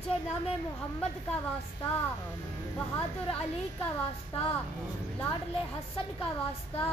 تجھے نام محمد کا واسطہ بہادر علی کا واسطہ لاڈلے حسن کا واسطہ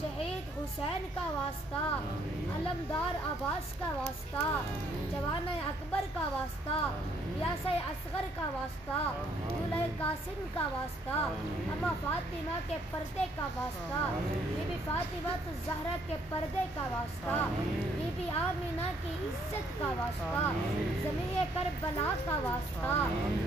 شہید حسین کا واسطہ علمدار عباس کا واسطہ جوان اکبر کا واسطہ یاس اصغر کا واسطہ دلہ قاسم کا واسطہ، اما فاطمہ کے پردے کا واسطہ بی بی فاطمہ زہرا کے پردے کا واسطہ بی بی آمینہ کی عزت کا واسطہ، زمین کربلا کا واسطہ،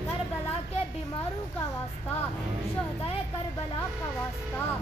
کربلا کے بیماروں کا واسطہ شہدائے کربلا کا واسطہ،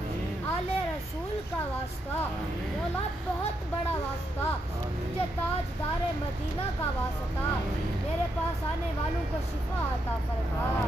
آل رسول کا واسطہ مولا بہت بڑا واسطہ تجھے تاجدار مدینہ کا واسطہ۔ میرے پاس آنے والوں کو شفا عطا فرما۔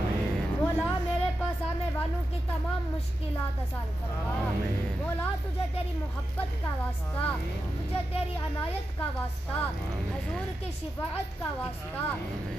مولا میرے پاس آنے والوں کی تمام مشکلات آسان فرما۔ مولا تجھے تیری محبت کا واسطہ تجھے تیری عنایت کا واسطہ حضور کی شفاعت کا واسطہ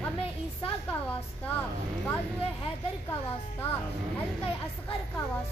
ہمیں عیسیٰ کا واسطہ بازو حیدر کا واسطہ حلقہ اصغر کا واسطہ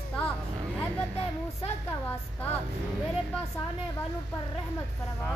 حیبت موسیٰ کا واسطہ میرے پاس آنے والوں پر رحمت فرما۔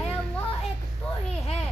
اے اللہ ایک تو ہی ہے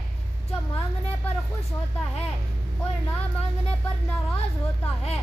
جو مانگنے پر خوش ہوتا ہے اور نہ مانگنے پر ناراض ہوتا ہے۔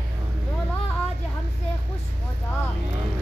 مولا آج ہم سے خوش ہو جا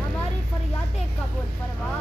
ہماری فریادیں قبول فرما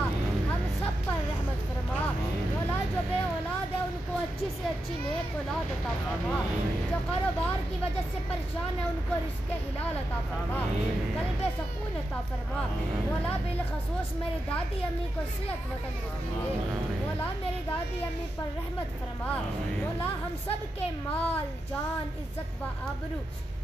ہم سب پر رحمت فرما مولا جو بے اولاد ہے ان کو اچھی سے اچھی نیک اولاد عطا فرما۔ جو کاروبار کی وجہ سے پریشان ہے، ان کو رزق حلال عطا فرما۔ قلب سکون عطا فرما۔ مولا بالخصوص میری دادی امی کو صحت و تندرستی دے۔ مولا میری دادی امی پر رحمت فرما۔ مولا ہم سب کے مال، جان، عزت و آبرو،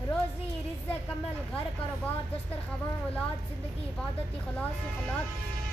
روزی، رزق، کمل، گھر، کاروبار، دستر خوان اولاد، زندگی، عبادت خلاص خلاص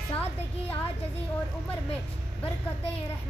سادگی آجزی اور عمر میں برکتیں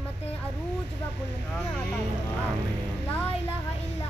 رحمتیں عروج و بلندیاں عطا فرما لا الہ الا